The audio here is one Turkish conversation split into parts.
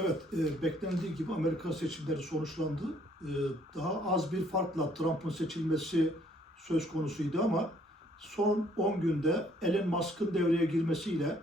Evet, e, beklendiği gibi Amerika seçimleri sonuçlandı. E, daha az bir farkla Trump'ın seçilmesi söz konusuydu ama son 10 günde Elon Musk'ın devreye girmesiyle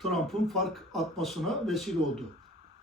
Trump'ın fark atmasına vesile oldu.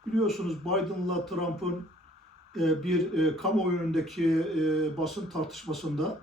Biliyorsunuz Biden'la Trump'ın e, bir e, kamuoyundaki e, basın tartışmasında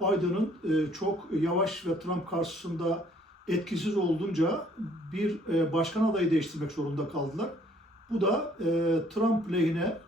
Biden'ın e, çok yavaş ve Trump karşısında etkisiz olduğunca bir e, başkan adayı değiştirmek zorunda kaldılar. Bu da e, Trump lehine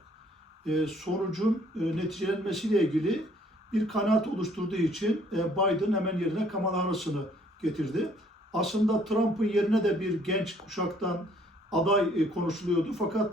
e, sonucun e, neticelenmesiyle ilgili bir kanaat oluşturduğu için e, Biden hemen yerine Kamala Harris'ını getirdi. Aslında Trump'ın yerine de bir genç kuşaktan aday e, konuşuluyordu fakat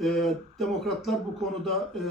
e, demokratlar bu konuda e,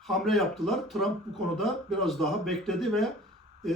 hamle yaptılar. Trump bu konuda biraz daha bekledi ve e,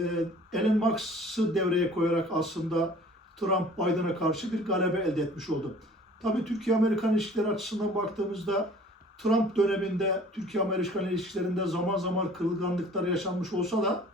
Elon Musk'ı devreye koyarak aslında Trump Biden'a karşı bir galebe elde etmiş oldu. Tabii Türkiye-Amerikan ilişkileri açısından baktığımızda Trump döneminde Türkiye-Amerikan ilişkilerinde zaman zaman kırılganlıklar yaşanmış olsa da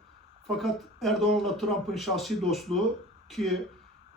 fakat Erdoğan'la Trump'ın şahsi dostluğu ki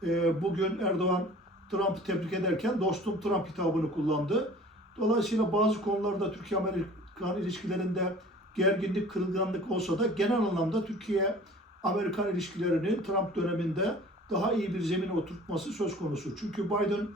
e, bugün Erdoğan Trump'ı tebrik ederken dostum Trump hitabını kullandı. Dolayısıyla bazı konularda Türkiye-Amerikan ilişkilerinde gerginlik, kırılganlık olsa da genel anlamda Türkiye-Amerikan ilişkilerinin Trump döneminde daha iyi bir zemine oturtması söz konusu. Çünkü Biden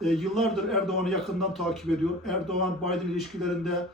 e, yıllardır Erdoğan'ı yakından takip ediyor. Erdoğan-Biden ilişkilerinde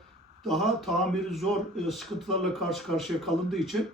daha tamiri zor e, sıkıntılarla karşı karşıya kalındığı için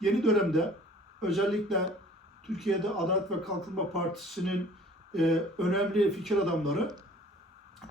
yeni dönemde özellikle Türkiye'de Adalet ve Kalkınma Partisi'nin e, önemli fikir adamları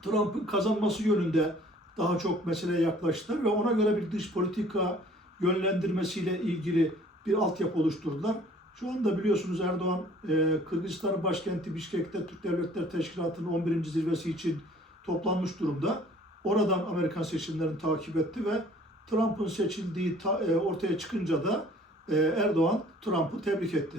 Trump'ın kazanması yönünde daha çok meseleye yaklaştılar ve ona göre bir dış politika yönlendirmesiyle ilgili bir altyapı oluşturdular. Şu anda biliyorsunuz Erdoğan e, Kırgızistan başkenti Bişkek'te Türk Devletler Teşkilatı'nın 11. zirvesi için toplanmış durumda. Oradan Amerikan seçimlerini takip etti ve Trump'ın seçildiği e, ortaya çıkınca da e, Erdoğan Trump'ı tebrik etti.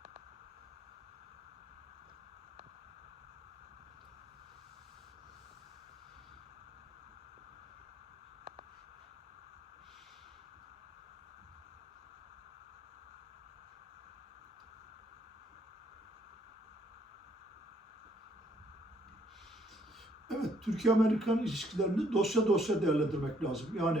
Evet, Türkiye-Amerikan ilişkilerini dosya dosya değerlendirmek lazım. Yani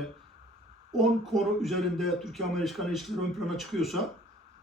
10 konu üzerinde Türkiye-Amerikan ilişkileri ön plana çıkıyorsa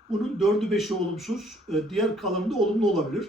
bunun 4'ü 5'i olumsuz, e, diğer kalanı da olumlu olabilir.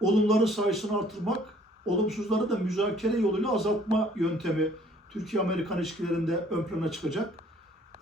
Olumların sayısını artırmak, olumsuzları da müzakere yoluyla azaltma yöntemi Türkiye-Amerikan ilişkilerinde ön plana çıkacak.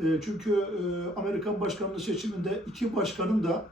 E, Çünkü e, Amerikan başkanlığı seçiminde iki başkanın da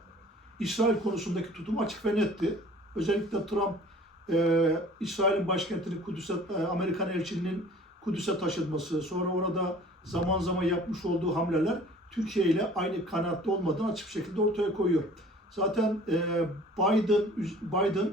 İsrail konusundaki tutumu açık ve netti. Özellikle Trump ee, İsrail'in başkentini Kudüs'e, e, Amerikan elçiliğinin Kudüs'e taşınması, sonra orada zaman zaman yapmış olduğu hamleler Türkiye ile aynı kanaatte olmadığını açık bir şekilde ortaya koyuyor. Zaten e, Biden Biden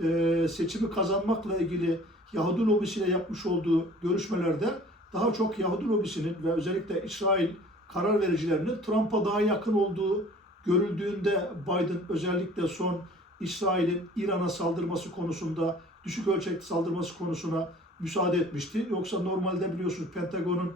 e, seçimi kazanmakla ilgili Yahudi lobisiyle yapmış olduğu görüşmelerde daha çok Yahudi lobisinin ve özellikle İsrail karar vericilerinin Trump'a daha yakın olduğu görüldüğünde Biden özellikle son İsrail'in İran'a saldırması konusunda düşük ölçekli saldırması konusuna müsaade etmişti. Yoksa normalde biliyorsunuz Pentagon'un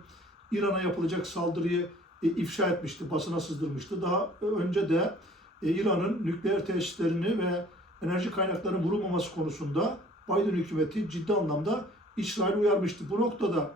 İran'a yapılacak saldırıyı e, ifşa etmişti, basına sızdırmıştı. Daha önce de e, İran'ın nükleer tesislerini ve enerji kaynaklarının vurulmaması konusunda Biden hükümeti ciddi anlamda İsrail uyarmıştı. Bu noktada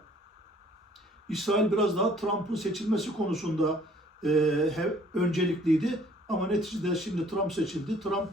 İsrail biraz daha Trump'ın seçilmesi konusunda e, öncelikliydi. Ama neticede şimdi Trump seçildi. Trump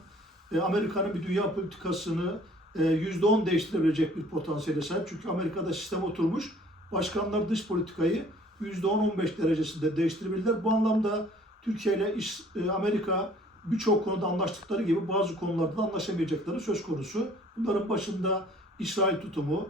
Amerika'nın bir dünya politikasını %10 e, değiştirebilecek bir potansiyele sahip. Çünkü Amerika'da sistem oturmuş. Başkanlar dış politikayı %10-15 derecesinde değiştirebilirler. Bu anlamda Türkiye ile e, Amerika birçok konuda anlaştıkları gibi bazı konularda da anlaşamayacakları söz konusu. Bunların başında İsrail tutumu,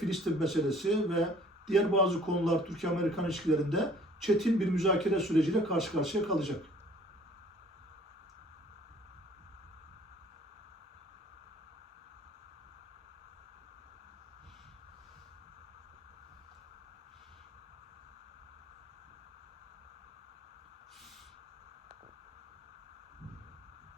Filistin meselesi ve diğer bazı konular Türkiye-Amerikan ilişkilerinde çetin bir müzakere süreciyle karşı karşıya kalacak.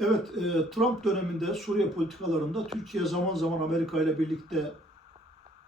Evet, e, Trump döneminde Suriye politikalarında Türkiye zaman zaman Amerika ile birlikte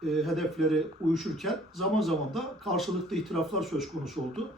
e, hedefleri uyuşurken zaman zaman da karşılıklı itiraflar söz konusu oldu.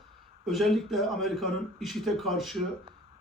Özellikle Amerika'nın IŞİD'e karşı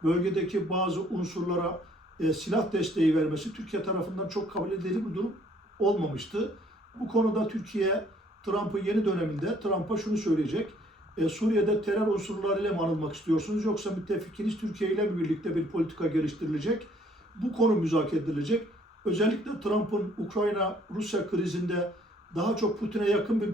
bölgedeki bazı unsurlara e, silah desteği vermesi Türkiye tarafından çok kabul edilir bir durum olmamıştı. Bu konuda Türkiye Trump'ın yeni döneminde Trump'a şunu söyleyecek. E, Suriye'de terör unsurlarıyla mı anılmak istiyorsunuz yoksa müttefikiniz Türkiye ile birlikte bir politika geliştirilecek? Bu konu müzakere edilecek. Özellikle Trump'ın Ukrayna-Rusya krizinde daha çok Putin'e yakın bir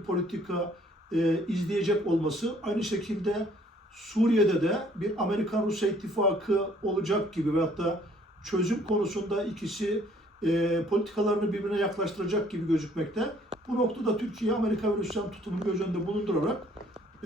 politika e, izleyecek olması, aynı şekilde Suriye'de de bir Amerikan-Rusya ittifakı olacak gibi veyahut da çözüm konusunda ikisi e, politikalarını birbirine yaklaştıracak gibi gözükmekte. Bu noktada Türkiye, Amerika ve Rusya'nın tutumunu göz önünde bulundurarak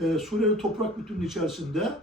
e, Suriye'nin toprak bütünlüğü içerisinde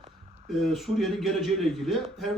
e, Suriye'nin geleceğiyle ilgili her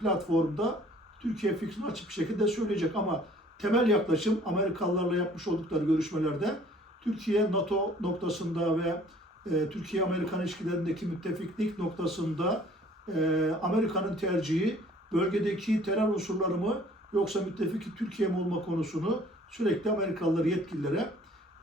platformda Türkiye fikrini açık bir şekilde söyleyecek. Ama temel yaklaşım Amerikalılarla yapmış oldukları görüşmelerde Türkiye NATO noktasında ve e, Türkiye-Amerikan ilişkilerindeki müttefiklik noktasında e, Amerika'nın tercihi bölgedeki terör unsurları mı yoksa müttefiki Türkiye mi olma konusunu sürekli Amerikalılar yetkililere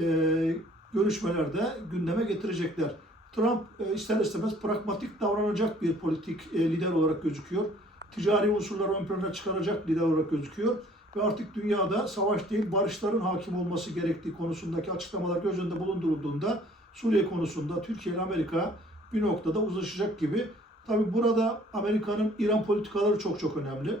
e, görüşmelerde gündeme getirecekler. Trump e, ister istemez pragmatik davranacak bir politik e, lider olarak gözüküyor. Ticari unsurları ön plana çıkaracak lider olarak gözüküyor. Ve artık dünyada savaş değil barışların hakim olması gerektiği konusundaki açıklamalar göz önünde bulundurulduğunda Suriye konusunda Türkiye ile Amerika bir noktada uzlaşacak gibi. Tabi burada Amerika'nın İran politikaları çok çok önemli.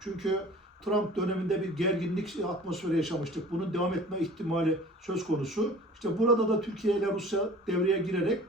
Çünkü Trump döneminde bir gerginlik atmosferi yaşamıştık. Bunun devam etme ihtimali söz konusu. İşte burada da Türkiye ile Rusya devreye girerek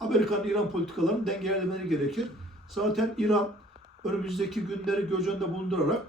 Amerika'nın İran politikalarını dengelemeleri gerekir. Zaten İran önümüzdeki günleri göz önünde bulundurarak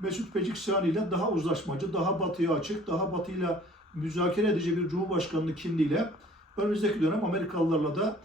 Mesut Pezeshkian ile daha uzlaşmacı, daha batıya açık, daha batıyla müzakere edici bir Cumhurbaşkanlığı kimliğiyle önümüzdeki dönem Amerikalılarla da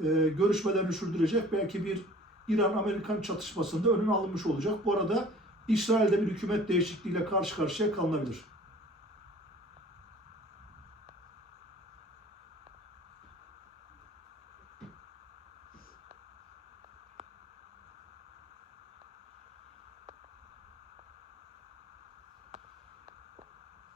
e, görüşmelerini sürdürecek. Belki bir İran-Amerikan çatışmasında önün alınmış olacak. Bu arada İsrail'de bir hükümet değişikliğiyle karşı karşıya kalınabilir.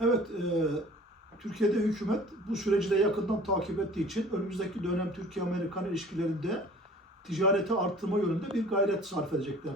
Evet, e, Türkiye'de hükümet bu süreci de yakından takip ettiği için önümüzdeki dönem Türkiye-Amerikan ilişkilerinde ticareti arttırma yönünde bir gayret sarf edecekler.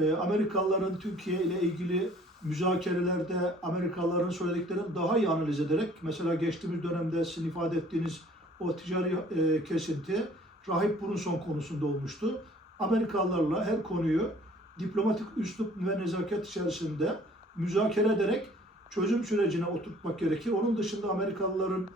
E, Amerikalıların Türkiye ile ilgili müzakerelerde Amerikalıların söylediklerini daha iyi analiz ederek, mesela geçtiğimiz dönemde sizin ifade ettiğiniz o ticari e, kesinti Rahip Brunson konusunda olmuştu. Amerikalılarla her konuyu diplomatik üslup ve nezaket içerisinde müzakere ederek çözüm sürecine oturtmak gerekir. Onun dışında Amerikalıların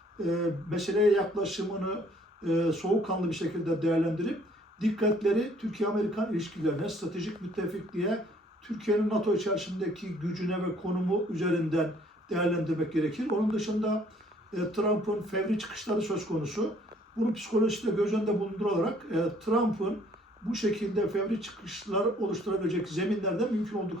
e, meseleye yaklaşımını e, soğukkanlı bir şekilde değerlendirip dikkatleri Türkiye-Amerikan ilişkilerine, stratejik müttefikliğe, Türkiye'nin NATO içerisindeki gücüne ve konumu üzerinden değerlendirmek gerekir. Onun dışında e, Trump'ın fevri çıkışları söz konusu. Bunun psikolojisi de göz önünde bulundurularak e, Trump'ın bu şekilde fevri çıkışlar oluşturabilecek zeminlerden mümkün olduğu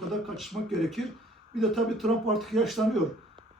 kadar kaçışmak gerekir. Bir de tabii Trump artık yaşlanıyor.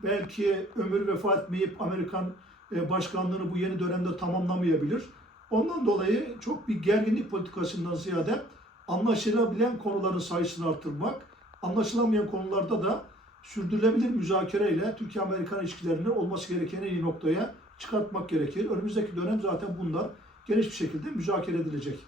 Belki ömür vefa etmeyip Amerikan e, başkanlığını bu yeni dönemde tamamlamayabilir. Ondan dolayı çok bir gerginlik politikasından ziyade anlaşılabilen konuların sayısını artırmak, anlaşılamayan konularda da sürdürülebilir müzakereyle Türkiye-Amerikan ilişkilerini olması gereken en iyi noktaya çıkartmak gerekir. Önümüzdeki dönem zaten bunlar geniş bir şekilde müzakere edilecek.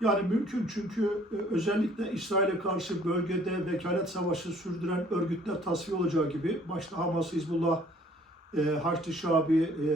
Yani mümkün çünkü e, özellikle İsrail'e karşı bölgede vekalet savaşı sürdüren örgütler tasfiye olacağı gibi başta Hamas, Hizbullah, e, Haçlı Şabi, e,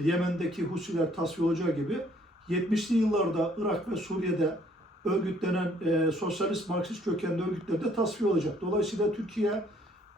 Yemen'deki Husiler tasfiye olacağı gibi 70'li yıllarda Irak ve Suriye'de örgütlenen sosyalist Marksist kökenli örgütler de tasfiye olacak. Dolayısıyla Türkiye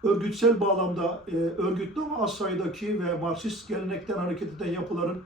örgütsel bağlamda e, örgütlü ama az sayıdaki ve Marksist gelenekten hareket eden yapıların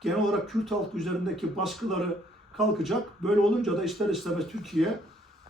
genel olarak Kürt halkı üzerindeki baskıları kalkacak. Böyle olunca da ister istemez Türkiye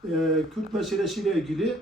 e, Kürt meselesiyle ilgili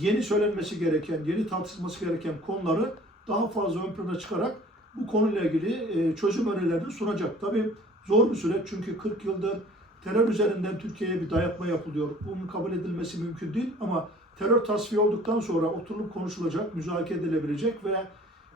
yeni söylenmesi gereken, yeni tartışılması gereken konuları daha fazla ön plana çıkarak bu konuyla ilgili e, çözüm önerilerini sunacak. Tabii zor bir süreç çünkü 40 yıldır terör üzerinden Türkiye'ye bir dayatma yapılıyor. Bunun kabul edilmesi mümkün değil ama terör tasfiye olduktan sonra oturulup konuşulacak, müzakere edilebilecek ve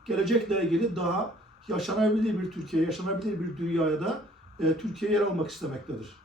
gelecekle ilgili daha yaşanabilir bir Türkiye, yaşanabilir bir dünyaya da e, Türkiye yer almak istemektedir.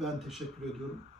Ben teşekkür ediyorum.